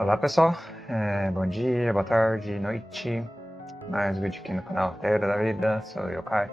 Olá pessoal, é, bom dia, boa tarde, noite. Mais um vídeo aqui no canal Terra da Vida, sou eu, Kai.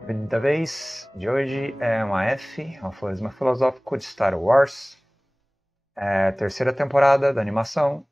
O vídeo da vez de hoje é uma F, um aforisma filosófico de Star Wars. É, terceira temporada da animação,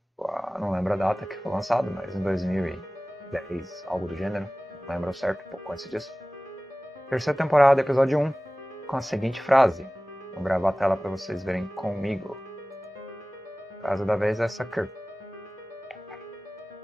não lembro a data que foi lançado, mas em 2010, algo do gênero, não lembro certo, pouco antes disso. Terceira temporada, episódio 1, com a seguinte frase. Vou gravar a tela para vocês verem comigo. Frase da vez é aqui.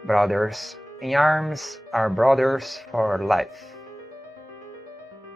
Brothers in arms are brothers for life.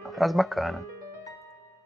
Uma frase bacana,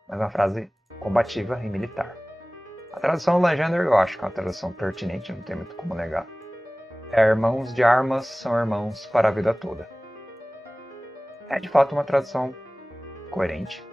mas uma frase combativa e militar. A tradução Legender eu acho que é uma tradução pertinente, não tem muito como negar. É, irmãos de armas são irmãos para a vida toda. É de fato uma tradução coerente.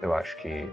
Eu acho que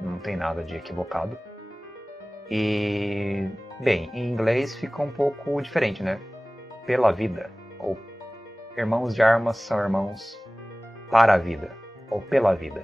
não tem nada de equivocado. E, bem, em inglês fica um pouco diferente, né? Pela vida, ou irmãos de armas são irmãos para a vida, ou pela vida.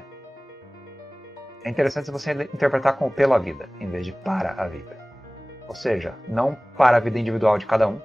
É interessante você interpretar como pela vida, em vez de para a vida. Ou seja, não para a vida individual de cada um,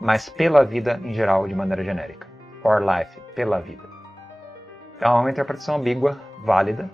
mas pela vida em geral de maneira genérica. For life, pela vida. É uma interpretação ambígua, válida,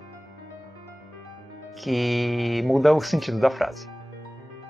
que muda o sentido da frase.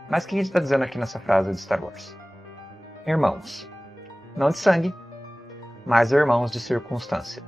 Mas o que a gente está dizendo aqui nessa frase de Star Wars? Irmãos. Não de sangue, mas irmãos de circunstância.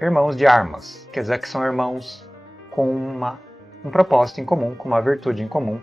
Irmãos de armas, quer dizer que são irmãos com uma, um propósito em comum, com uma virtude em comum,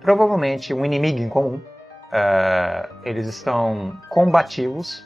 provavelmente um inimigo em comum. Uh, eles estão combativos,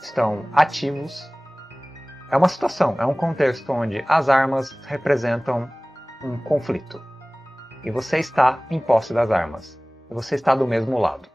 estão ativos é uma situação, é um contexto onde as armas representam um conflito. E você está em posse das armas. E você está do mesmo lado.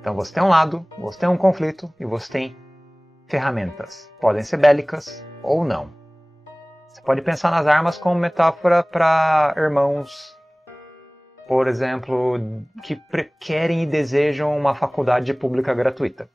Então você tem um lado, você tem um conflito e você tem ferramentas. Podem ser bélicas ou não. Você pode pensar nas armas como metáfora para irmãos, por exemplo, que querem e desejam uma faculdade pública gratuita.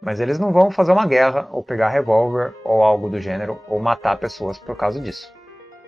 Mas eles não vão fazer uma guerra, ou pegar revólver, ou algo do gênero, ou matar pessoas por causa disso.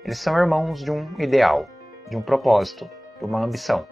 Eles são irmãos de um ideal, de um propósito, de uma ambição,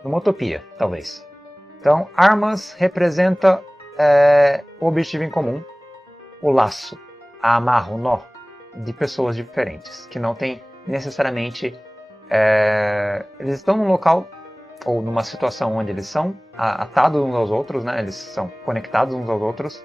de uma utopia, talvez. Então, armas representa é, o objetivo em comum, o laço, a amarra, o nó de pessoas diferentes, que não têm necessariamente. É, eles estão num local ou numa situação onde eles são atados uns aos outros, né? Eles são conectados uns aos outros,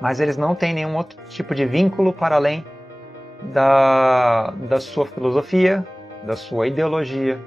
mas eles não têm nenhum outro tipo de vínculo para além da, da sua filosofia, da sua ideologia,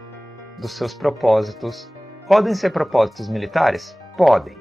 dos seus propósitos. Podem ser propósitos militares? Podem.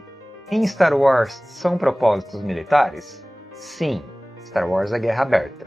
Em Star Wars são propósitos militares? Sim. Star Wars é guerra aberta.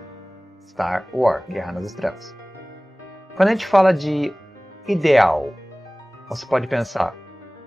Star Wars, Guerra nas Estrelas. Quando a gente fala de ideal, você pode pensar: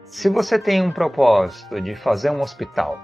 se você tem um propósito de fazer um hospital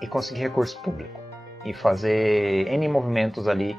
e conseguir recurso público e fazer N movimentos ali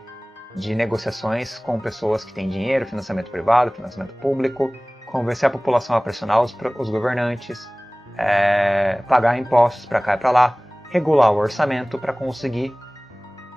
de negociações com pessoas que têm dinheiro, financiamento privado, financiamento público, convencer a população a pressionar os, os governantes, é, pagar impostos para cá e para lá, regular o orçamento para conseguir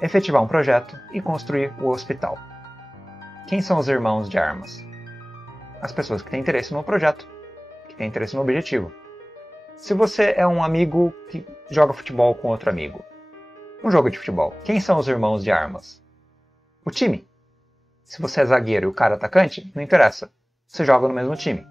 efetivar um projeto e construir o hospital. Quem são os irmãos de armas? As pessoas que têm interesse no projeto que tem interesse no objetivo. Se você é um amigo que joga futebol com outro amigo, um jogo de futebol, quem são os irmãos de armas? O time. Se você é zagueiro e o cara é atacante, não interessa. Você joga no mesmo time.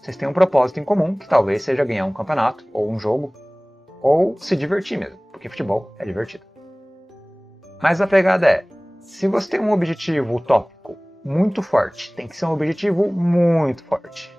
Vocês têm um propósito em comum, que talvez seja ganhar um campeonato, ou um jogo, ou se divertir mesmo, porque futebol é divertido. Mas a pegada é: se você tem um objetivo utópico muito forte, tem que ser um objetivo muito forte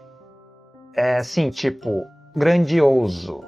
é assim, tipo, grandioso.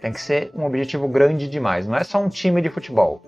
Tem que ser um objetivo grande demais. Não é só um time de futebol.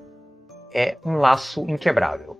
É um laço inquebrável.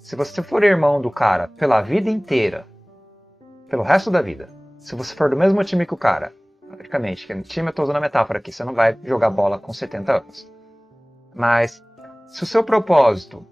Se você for irmão do cara pela vida inteira, pelo resto da vida, se você for do mesmo time que o cara, praticamente, que time eu estou usando a metáfora aqui, você não vai jogar bola com 70 anos. Mas se o seu propósito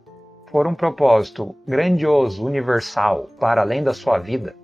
for um propósito grandioso, universal, para além da sua vida,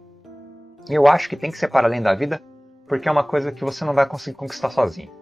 eu acho que tem que ser para além da vida, porque é uma coisa que você não vai conseguir conquistar sozinho.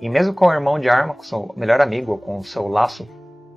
E mesmo com o irmão de arma, com o seu melhor amigo, com o seu laço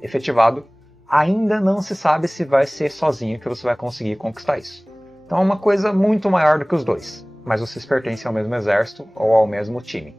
efetivado, ainda não se sabe se vai ser sozinho que você vai conseguir conquistar isso. Então é uma coisa muito maior do que os dois. mas vocês pertencem ao mesmo exército ou ao mesmo time,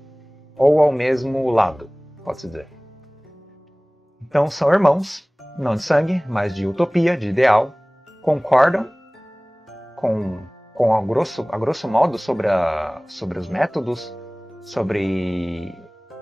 ou ao mesmo lado, pode-se dizer. Então são irmãos, não de sangue, mas de utopia, de ideal, concordam com, com a, grosso, a grosso modo sobre, a, sobre os métodos, sobre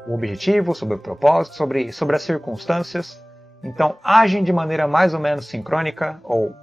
o objetivo, sobre o propósito, sobre, sobre as circunstâncias. Então agem de maneira mais ou menos sincrônica ou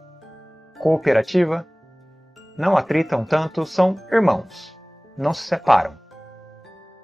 cooperativa, não atritam tanto, são irmãos, não se separam,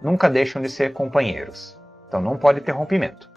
nunca deixam de ser companheiros. Então não pode ter rompimento,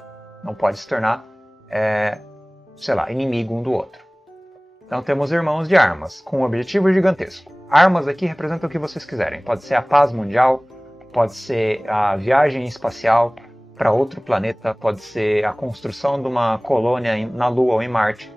não pode se tornar, é, sei lá, inimigo um do outro. Então temos irmãos de armas, com um objetivo gigantesco. Armas aqui representam o que vocês quiserem. Pode ser a paz mundial, pode ser a viagem espacial para outro planeta, pode ser a construção de uma colônia na Lua ou em Marte,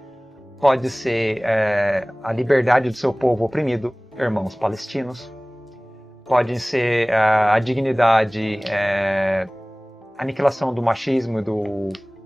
pode ser é, a liberdade do seu povo oprimido, irmãos palestinos, pode ser é, a dignidade, é, aniquilação do machismo e de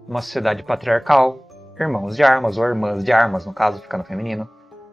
uma sociedade patriarcal, irmãos de armas, ou irmãs de armas, no caso, ficando feminino,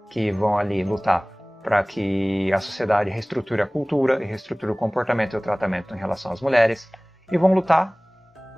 que vão ali lutar para que a sociedade reestruture a cultura e reestruture o comportamento e o tratamento em relação às mulheres, e vão lutar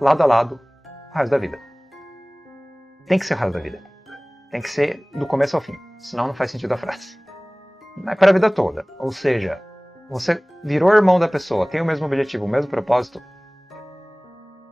lado a lado o resto da vida. Tem que ser o resto da vida. Tem que ser do começo ao fim, senão não faz sentido a frase. É para a vida toda. Ou seja, você virou irmão da pessoa, tem o mesmo objetivo, o mesmo propósito,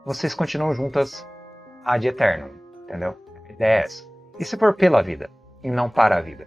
vocês continuam juntas ad eterno, entendeu? A ideia é essa. E se for pela vida, e não para a vida?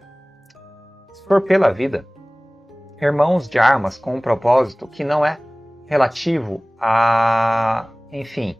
Se for pela vida, irmãos de armas com um propósito que não é relativo a, enfim,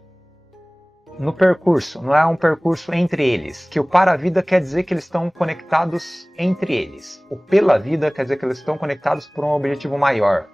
no percurso, não é um percurso entre eles, que o para a vida quer dizer que eles estão conectados entre eles. O pela vida quer dizer que eles estão conectados por um objetivo maior.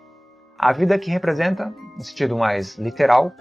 A vida que representa, no sentido mais literal,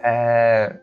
é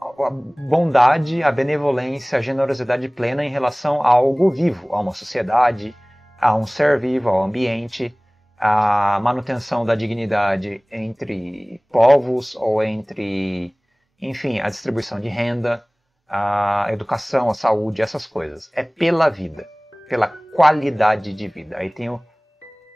a bondade, a benevolência, a generosidade plena em relação a algo vivo, a uma sociedade, a um ser vivo, ao ambiente, a manutenção da dignidade entre povos ou entre, enfim, a distribuição de renda, a educação, a saúde, essas coisas. É pela vida, pela qualidade de vida. Aí tem o,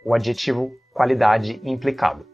o adjetivo qualidade implicado.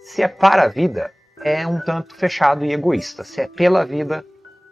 Se é para a vida, é um tanto fechado e egoísta. Se é pela vida,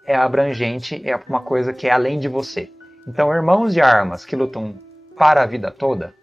é abrangente, é uma coisa que é além de você. Então, irmãos de armas que lutam para a vida toda,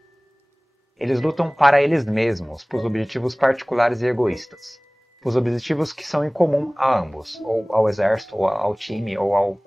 eles lutam para eles mesmos, para os objetivos particulares e egoístas. Os objetivos que são em comum a ambos, ou ao exército, ou ao time, ou ao,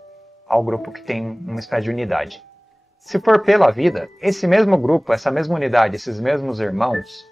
ao grupo que tem uma espécie de unidade. Se for pela vida, esse mesmo grupo, essa mesma unidade, esses mesmos irmãos,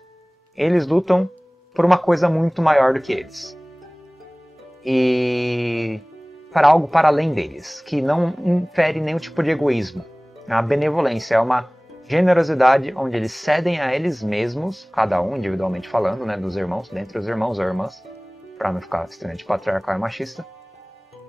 eles lutam por uma coisa muito maior do que eles. E para algo para além deles, que não infere nenhum tipo de egoísmo. A benevolência é uma generosidade onde eles cedem a eles mesmos, cada um individualmente falando, né, dos irmãos, dentre os irmãos ou irmãs, para não ficar extremamente patriarcal e machista.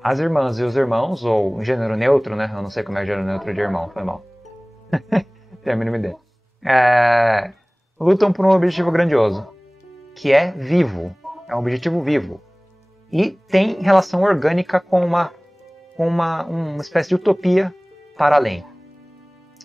As irmãs e os irmãos, ou um gênero neutro, né? Eu não sei como é o gênero neutro de irmão, foi mal. Tenho a mínima ideia. É, lutam por um objetivo grandioso que é vivo, é um objetivo vivo. E tem relação orgânica com uma, com uma, uma espécie de utopia para além.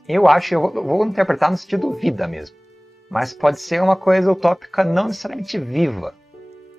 Eu acho, eu vou, vou interpretar no sentido vida mesmo. Mas pode ser uma coisa utópica não necessariamente viva.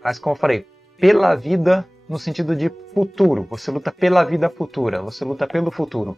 Mas como eu falei, pela vida no sentido de futuro. Você luta pela vida futura, você luta pelo futuro.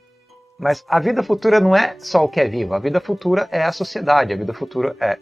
Mas a vida futura não é só o que é vivo, a vida futura é a sociedade, a vida futura é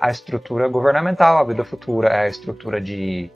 a estrutura governamental, a vida futura é a estrutura de,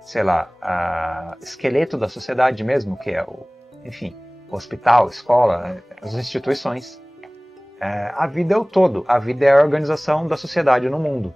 sei lá, a esqueleto da sociedade mesmo, que é o, enfim, hospital, escola, as instituições. É, a vida é o todo, a vida é a organização da sociedade no mundo.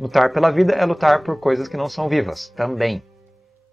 Lutar pela vida é lutar por coisas que não são vivas, também.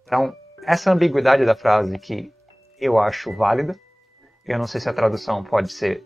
Então, essa ambiguidade da frase que eu acho válida, eu não sei se a tradução pode ser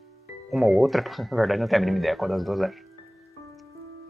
uma ou outra, na verdade não tenho a mínima ideia qual das duas é.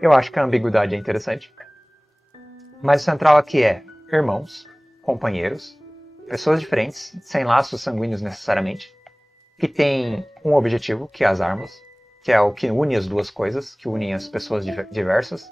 Eu acho que a ambiguidade é interessante. Mas o central aqui é irmãos, companheiros, pessoas diferentes, sem laços sanguíneos necessariamente, que têm um objetivo, que é as armas, que é o que une as duas coisas, que une as pessoas diversas,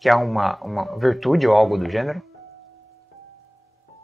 que é uma, uma virtude ou algo do gênero.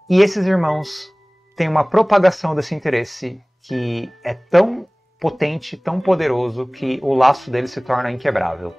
E esses irmãos têm uma propagação desse interesse que é tão potente, tão poderoso, que o laço deles se torna inquebrável.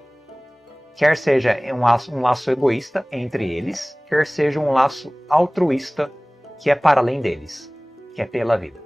Quer seja um laço, um laço egoísta entre eles, quer seja um laço altruísta que é para além deles, que é pela vida.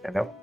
Entendeu?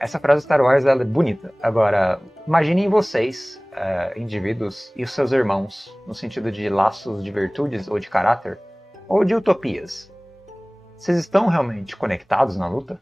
Essa frase Star Wars é bonita. Agora, imaginem vocês, uh, indivíduos, e os seus irmãos, no sentido de laços de virtudes ou de caráter, ou de utopias. Vocês estão realmente conectados na luta?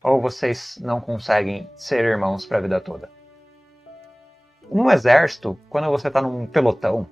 Ou vocês não conseguem ser irmãos para a vida toda? No exército, quando você está num pelotão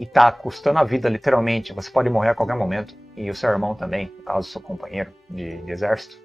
e está custando a vida literalmente, você pode morrer a qualquer momento, e o seu irmão também, caso seu companheiro de, de exército,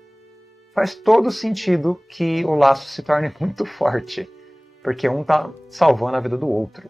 faz todo sentido que o laço se torne muito forte, porque um está salvando a vida do outro.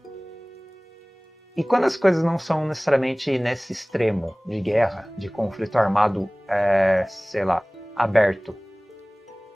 E quando as coisas não são necessariamente nesse extremo de guerra, de conflito armado, é, sei lá, aberto,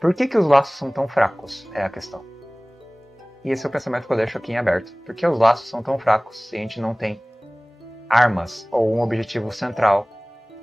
por que, que os laços são tão fracos? É a questão. E esse é o pensamento que eu deixo aqui em aberto. Por que os laços são tão fracos se a gente não tem armas ou um objetivo central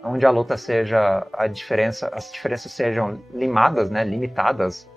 onde a luta seja a diferença, as diferenças sejam limadas, né, limitadas,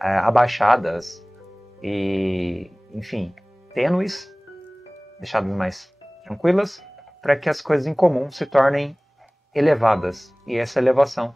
é, abaixadas e, enfim, tênues deixadas mais tranquilas, para que as coisas em comum se tornem elevadas. E essa elevação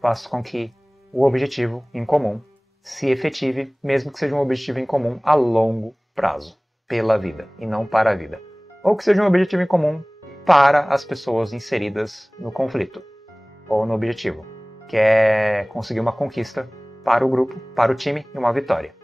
faz com que o objetivo em comum se efetive, mesmo que seja um objetivo em comum a longo prazo, pela vida e não para a vida. Ou que seja um objetivo em comum para as pessoas inseridas no conflito ou no objetivo, que é conseguir uma conquista para o grupo, para o time e uma vitória.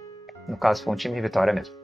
No caso, foi um time e vitória mesmo.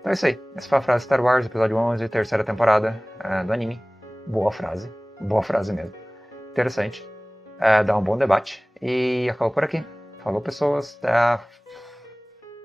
Então é isso aí. Essa foi a frase Star Wars, episódio 11, terceira temporada uh, do anime. Boa frase. Boa frase mesmo. Interessante. Uh, dá um bom debate. E acabou por aqui. Falou, pessoas. Até a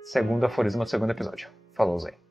segunda aforismo do segundo episódio. Falou, Zé.